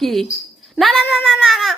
কি? না না না না না না।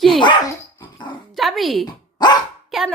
কি? যাবি? কেন?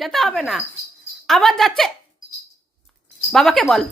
যেতে হবে না। আবার যাচ্ছে। বাবাকে বল।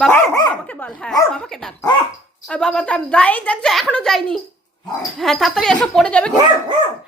বাবা বাবাকে বল হ্যাঁ বাবাকে ডাক। বাবা যাই যাচ্ছে এখনও যায়নি। হ্যাঁ তাড়াতাড়ি এসো পড়ে যাবে কিন্তু।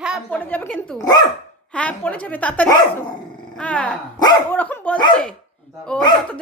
হ্যাঁ পড়ে যাবে কিন্তু। হ্যাঁ পড়ে যাবে তাড়াতাড়ি এসো। হ্যাঁ ও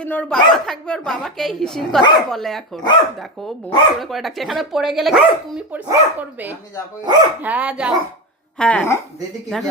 যতদিন ওর বাবা থাকবে ওর বাবাকেই হিসির কথা বলে এখন। দেখো মুখ করে করে ডাকছে। এখানে পড়ে গেলে কিন্তু তুমি পরিষ্কার করবে। হ্যাঁ যাও। হ্যাঁ।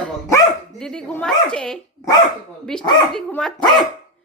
বল দিদি ঘুমাচ্ছে। বৃষ্টি দিদি ঘুমাচ্ছে।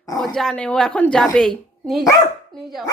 ও জানে ও এখন যাবেই। নিয়ে যাও নিয়ে যাও।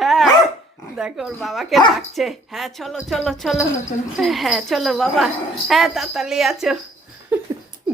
হ্যাঁ দেখো ওর বাবাকে ডাকছে। হ্যাঁ চলো চলো চলো। হ্যাঁ চলো বাবা। হ্যাঁ তাড়াতাড়ি আছো।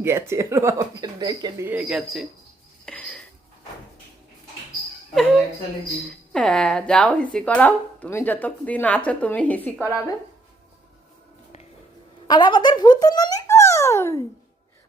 গেছে ওর বাবাকে ডেকে নিয়ে গেছে হ্যাঁ যাও হিসি করাও। তুমি যতদিন আছো তুমি হিসি করাবে। আর আমাদের ভূতু নানি কই?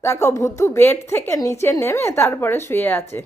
দেখো ভূতু বেড থেকে নিচে নেমে তারপরে শুয়ে আছে।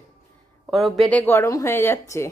ওর বেডে গরম হয়ে যাচ্ছে।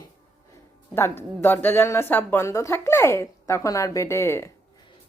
দার- দরজা জানলা সব বন্ধ থাকলে তখন আর বেডে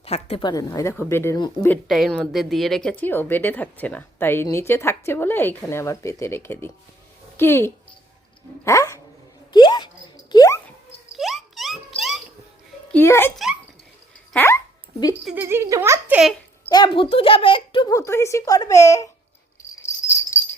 থাকতে পারে না। ওই দেখো বেডের বেডটা এর মধ্যে দিয়ে রেখেছি, ও বেডে থাকছে না। তাই নিচে থাকছে বলে এইখানে আবার পেতে রেখে দিই। কি? হ্যাঁ? কি? কি? কি? কি? কি? কি হয়েছে? হ্যাঁ? বৃত্তি দিদি জমাচ্ছে, এ ভুতু যাবে, একটু ভুতু হিসি করবে।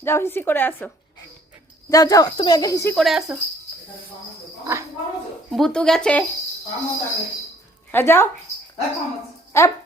যাও হিসি করে আসো। যাও যাও, তুমি আগে হিসি করে আসো। ভুতু গেছে। হ্যাঁ যাও।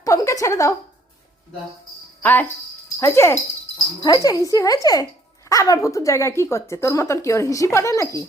পমকে ছেড়ে দাও। আয়। হয়েছে? হয়েছে? হিসি হয়েছে? আবার ভুতুর জায়গায় কি করছে? তোর মতন কি ওর হিসি পড়ে নাকি?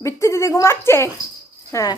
বৃত্তি দিদি ঘুমাচ্ছে? হ্যাঁ।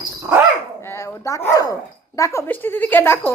হ্যাঁ, ও ডাকো। ডাকো বৃষ্টি দিদিকে ডাকো।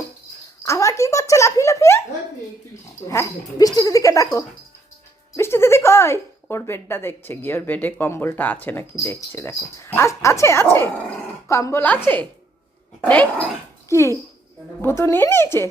আবার কি করছে লাফিয়ে লাফিয়ে? হ্যাঁ বৃষ্টি দিদিকে ডাকো। বৃষ্টি দিদি কই? ওর বেডটা দেখছে গিয়ে ওর বেডে কম্বলটা আছে নাকি দেখছে দেখো। আছে আছে। কম্বল আছে? নেই? কি? ভুতু নিয়ে নিয়েছে?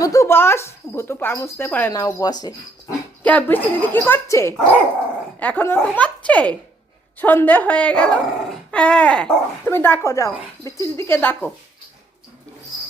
ভুতু বস ভুতু পা মুছতে পারে না ও বসে। কে বৃষ্টি দিদি কি করছে? এখনও ঘুমাচ্ছে? সন্ধে হয়ে গেল। হ্যাঁ তুমি ডাকো যাও। বৃষ্টি দিদিকে ডাকো।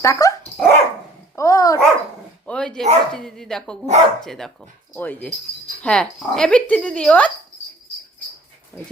ডাকো? ও ওই যে বৃষ্টি দিদি দেখো ঘুমাচ্ছে দেখো। ওই যে। হ্যাঁ এ বৃষ্টি দিদি ও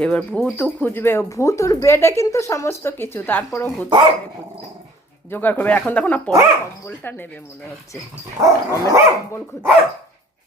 এবার ভূতু খুঁজবে ভূতুর বেডে কিন্তু সমস্ত কিছু, তারপরেও ভূতু জোগাড় করবে। এখন দেখো না কম্বলটা নেবে মনে হচ্ছে। কম্বল খুঁজছে।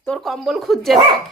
তোর কম্বল খুঁজছে দেখ।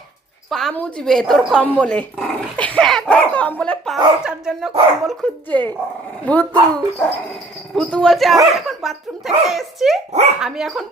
পা মুছবে তোর কম্বলে। তোর কম্বলে পা মোছার জন্য কম্বল খুঁজছে। ভুতু ভুতু বলছে, আমি এখন বাথরুম থেকে এসেছি। আমি এখন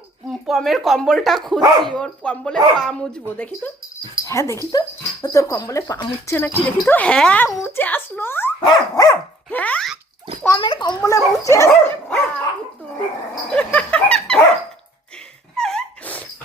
পমের কম্বলটা খুঁজছি। ওর কম্বলে পা মুছবো। দেখি তো। হ্যাঁ দেখি তো। তোর কম্বলে পা মুছছে নাকি? দেখি তো। হ্যাঁ মুছে আসলো। হ্যাঁ পমের কম্বলে মুছে।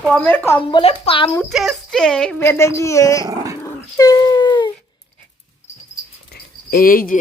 পমের কম্বলে পা মুছে এসছে বেডে গিয়ে। এই যে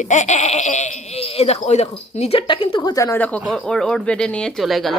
এই দেখো, ওই দেখো, নিজেরটা কিন্তু ঘোচানো, ওই দেখো ওর ওর বেডে নিয়ে চলে গেল।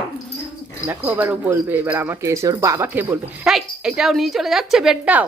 দেখো, এবার ও বলবে, এবার আমাকে এসে ওর বাবাকে বলবে এই এটাও নিয়ে চলে যাচ্ছে বেডটাও?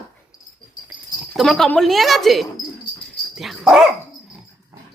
তোমার কম্বল নিয়ে গেছে? দেখো।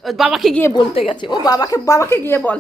বাবাকে গিয়ে বলতে গেছে। ও বাবাকে বাবাকে গিয়ে বল।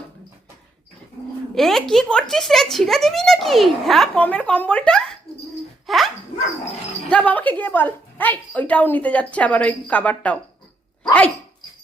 এ কি করছিস রে? ছিঁড়ে দিবি নাকি? হ্যাঁ পমের কম্বলটা? হ্যাঁ? যা বাবাকে গিয়ে বল। এই ওইটাও নিতে যাচ্ছে আবার ওই কাবারটাও। এই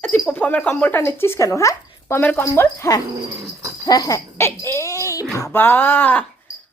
তুই পমের কম্বলটা নিচ্ছিস কেন হ্যাঁ? পমের কম্বল? হ্যাঁ। হ্যাঁ হ্যাঁ। এই বাবা!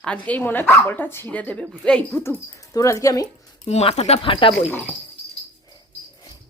আজকেই মনে হয় কম্বলটা ছিঁড়ে দেবে। এই ভুতু তোর আজকে আমি মাথাটা ফাটাবই।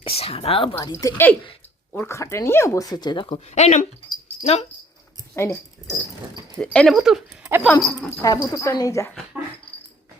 সারা বাড়িতে, এই, ওর খাটে নিয়ে বসেছে, দেখো। এই নাম নাম, এই নে। এই নে ভুতুর এ পাম। হ্যাঁ ভুতুরটা নিয়ে যা।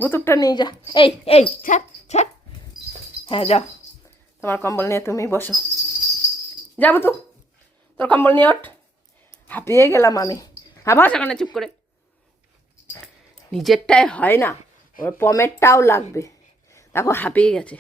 ভুতুরটা নিয়ে যা। এই এই, ছাড় ছাড়। হ্যাঁ যাও। তোমার কম্বল নিয়ে তুমি বসো। যা ভুতু, তোর কম্বল নিয়ে ওঠ। হাঁপিয়ে গেলাম আমি। হাবা সেখানে চুপ করে। নিজেরটাই হয় না, ওর পমেরটাও লাগবে। দেখো, হাঁপিয়ে গেছে।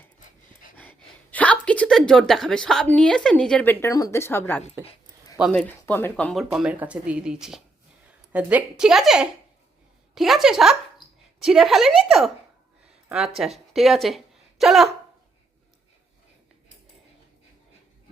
সব কিছুতে জোর দেখাবে। সব নিয়ে এসে নিজের বেডটার মধ্যে সব রাখবে। পমের পমের কম্বল পমের কাছে দিয়ে দিয়েছি। দেখ, ঠিক আছে? ঠিক আছে সব? ছিঁড়ে ফেলেনি তো? আচ্ছা ঠিক আছে। চলো।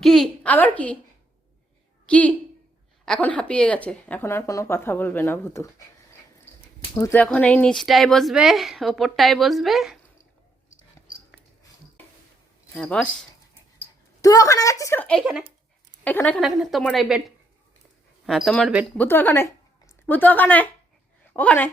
কি? আবার কি? কি? এখন হাঁপিয়ে গেছে। এখন আর কোনো কথা বলবে না ভূতু। ভূতু এখন এই নিচটায় বসবে, ওপরটায় বসবে। হ্যাঁ বস। তুই ওখানে যাচ্ছিস কেন? এইখানে। এখানে এখানে এখানে। তোমার এই বেড হ্যাঁ তোমার বেড ভূতু ওখানে। ভূতু ওখানে। ওখানে।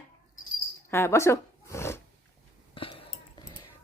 হ্যাঁ বসো।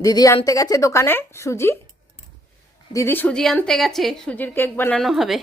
দিদি আনতে গেছে দোকানে সুজি। দিদি সুজি আনতে গেছে। সুজির কেক বানানো হবে।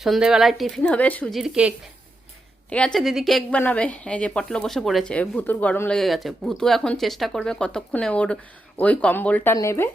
সন্ধেবেলায় টিফিন হবে সুজির কেক ঠিক আছে, দিদি কেক বানাবে। এই যে পটলো বসে পড়েছে। ভুতুর গরম লেগে গেছে। ভুতু এখন চেষ্টা করবে কতক্ষণে ওর ওই কম্বলটা নেবে।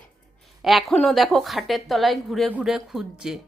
এখনও দেখো খাটের তলায় ঘুরে ঘুরে খুঁজছে।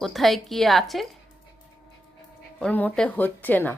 কোথায় কি আছে? ওর মোটে হচ্ছে না।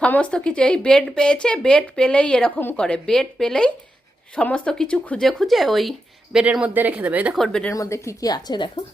সমস্ত কিছু, এই বেড পেয়েছে বেড পেলেই এরকম করে। বেড পেলেই সমস্ত কিছু খুঁজে খুঁজে ওই বেডের মধ্যে রেখে দেবে। এই দেখো ওর বেডের মধ্যে কি কি আছে দেখো।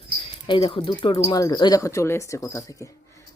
এই দেখো দুটো রুমাল ওই দেখো চলে এসছে কোথা থেকে।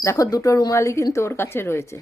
দেখো দুটো রুমালই কিন্তু ওর কাছে রয়েছে।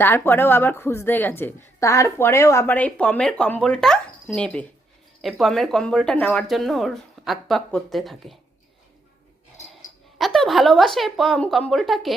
তারপরেও আবার খুঁজতে গেছে। তারপরেও আবার এই পমের কম্বলটা নেবে। এই পমের কম্বলটা নেওয়ার জন্য ওর আকপাক করতে থাকে। এত ভালোবাসে পম কম্বলটাকে।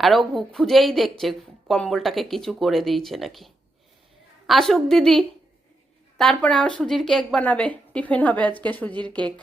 আরও খুঁজেই দেখছে কম্বলটাকে কিছু করে দিয়েছে নাকি। আসুক দিদি, তারপরে আমার সুজির কেক বানাবে। টিফিন হবে আজকে সুজির কেক।